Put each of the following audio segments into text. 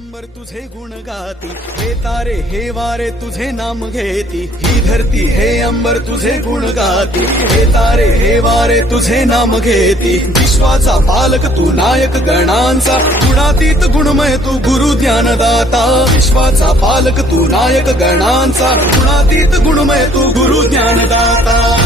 अंबर तुझे गुण गाती, हे तारे, हे वारे, तुझे नाम घेती, ही धरती, हे अंबर तुझे गुण गाती, हे तारे, हे वारे, तुझे नाम घेती, विश्वाचा पालक तू, नायक गणांचा, गुणातीत गुणमय तू, गुरु ज्ञानदाता, विश्वाचा पालक तू, नायक गणांचा, गुणातीत गुणमय तू, गुरु ज्ञानदाता.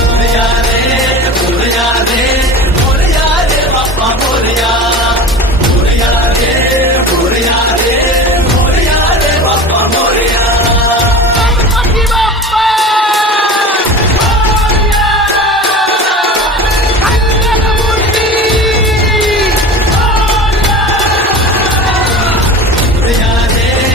जो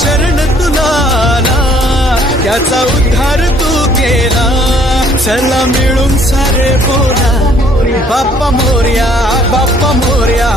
शरण तुला आला त्याचा उद्धार तू केला. चला मिळून सारे बोला बाप्पा मोर्या बाप्पा मोर्या.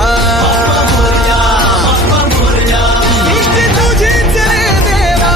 दृष्टी तुझीच रे देवा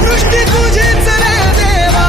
दृष्टी तुझीच रे देवा.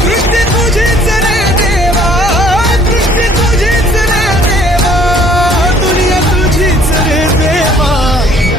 सृष्टी तुझीच रे देवा दृष्टी तुझीच रे देवा. दुनिया तुझीच रे देवा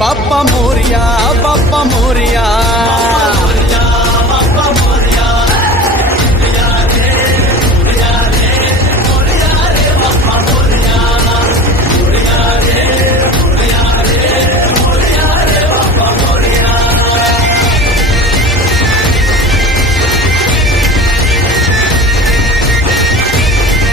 बाप्पा मोर्या. बाप्पा मोर्या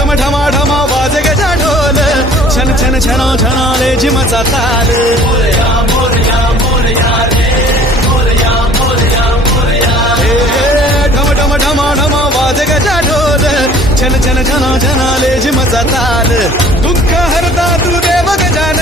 ढम ढम ढमा ढमा वाज गजा ढोल. छन छन छनो छनो रे ताल. छन ढमा ढमा वाजे ढोल. छन छन छनो ले जिम ताल. दुख हरता तू देव गजानन.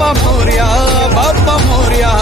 बापा मोरिया बापा मोरिया।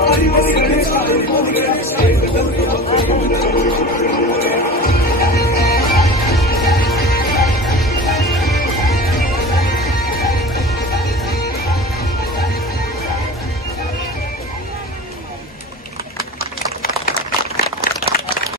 Moria, Thank you.